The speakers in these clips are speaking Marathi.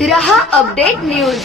रहा अपडेट न्यूज।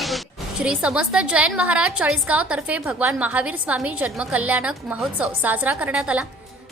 श्री समस्त जैन महाराज चाळीसगाव तर्फे भगवान महावीर स्वामी जन्मकल्याणक महोत्सव साजरा करण्यात आला.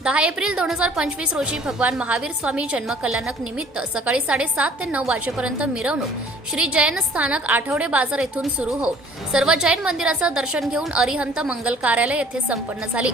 दहा एप्रिल दोन हजार पंचवीस रोजी भगवान महावीर स्वामी जन्मकल्याणक निमित्त सकाळी साडेसात ते नऊ वाजेपर्यंत मिरवणूक श्री जैन स्थानक आठवडे बाजार येथून सुरू होऊन सर्व जैन मंदिराचं दर्शन घेऊन अरिहंत मंगल कार्यालय येथे संपन्न झाली.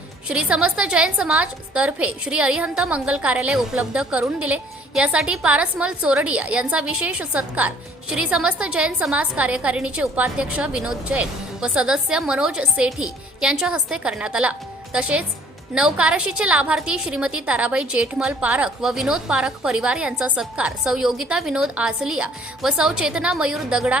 श्री समस्त जैन समाज तर्फे श्री अरिहंत मंगल कार्यालय उपलब्ध करून दिले. यासाठी पारसमल चोरडिया यांचा विशेष सत्कार श्री समस्त जैन समाज कार्यकारिणीचे उपाध्यक्ष विनोद जैन व सदस्य मनोज सेठी यांच्या हस्ते करण्यात आला. तसेच नवकारशीचे लाभार्थी श्रीमती ताराबाई जेठमल पारख व विनोद पारख परिवार यांचा सत्कार. सौ योगिता विनोद आसलिया व सौ चेतना मयूर दगडा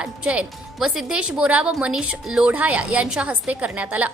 जैन व सिद्धेश बोरा व मनीष लोढाया यांच्या हस्ते करण्यात आला.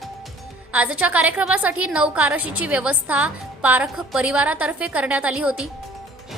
आजच्या कार्यक्रमासाठी नवकारशीची व्यवस्था पारख परिवारातर्फे करण्यात आली होती.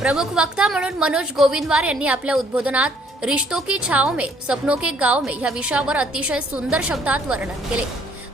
प्रमुख वक्ता म्हणून मनोज गोविंदवार यांनी आपल्या उद्बोधनात रिश्तो की छाव में सपनों के गाव में या विषयावर अतिशय सुंदर शब्दात वर्णन केले.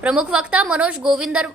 प्रमुख वक्ता मनोज गोविंदर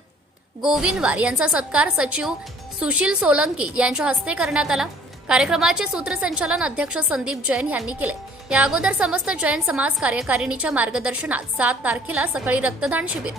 गोविंदवार यांचा सत्कार सचिव सुशील सोलंकी यांच्या हस्ते करण्यात आला. कार्यक्रमाचे सूत्रसंचालन अध्यक्ष संदीप जैन यांनी केले. या अगोदर समस्त जैन समाज कार्यकारिणीच्या मार्गदर्शनात सात तारखेला सकाळी रक्तदान शिबिर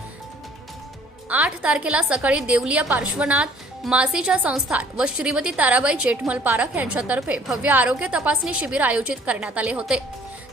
आठ तारखेला सकाळी देवलिया पार्श्वनाथ मासीच्या संस्थान व श्रीमती ताराबाई जेठमल पारख यांच्यातर्फे भव्य आरोग्य तपासणी शिबिर आयोजित करण्यात आले होते.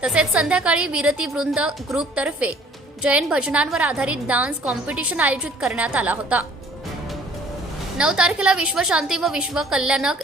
तसेच संध्याकाळी विरती वृंद ग्रुपतर्फे जैन भजनांवर आधारित डान्स कॉम्पिटिशन आयोजित करण्यात आला होता. नऊ तारखेला विश्वशांती व विश्व कल्याणक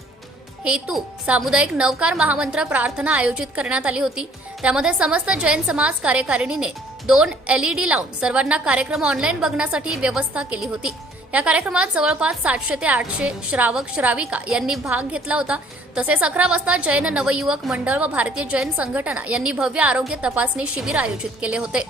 हेतू सामुदायिक नवकार महामंत्र प्रार्थना आयोजित करण्यात आली होती. त्यामध्ये समस्त जैन समाज कार्यकारिणीने दोन एलईडी लावून सर्वांना कार्यक्रम ऑनलाईन बघण्यासाठी व्यवस्था केली होती. या कार्यक्रमात जवळपास सातशे ते आठशे श्रावक श्राविका यांनी भाग घेतला होता. तसेच अकरा वाजता जैन नवयुवक मंडळ व भारतीय जैन संघटना यांनी भव्य आरोग्य तपासणी शिबिर आयोजित केले होते.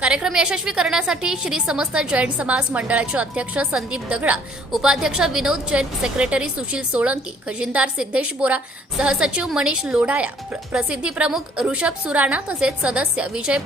कार्यक्रम यशस्वी करण्यासाठी श्री समस्त जैन समाज मंडळाचे अध्यक्ष संदीप दगडा उपाध्यक्ष विनोद जैन सेक्रेटरी सुशील सोळंकी खजिनदार सिद्धेश बोरा सहसचिव मनीष लोढाया प्र- प्रसिद्धी प्रमुख ऋषभ सुराणा तसेच सदस्य विजय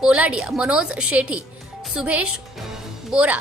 पोलाडिया मनोज शेठी सुभेश बोरा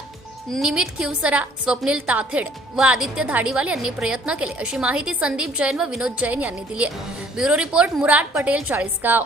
निमित खिवसरा स्वप्नील ताथेड व आदित्य धाडीवाल यांनी प्रयत्न केले. अशी माहिती संदीप जैन व विनोद जैन यांनी दिली आहे. Bureau report Murad Patel Chalisgaon.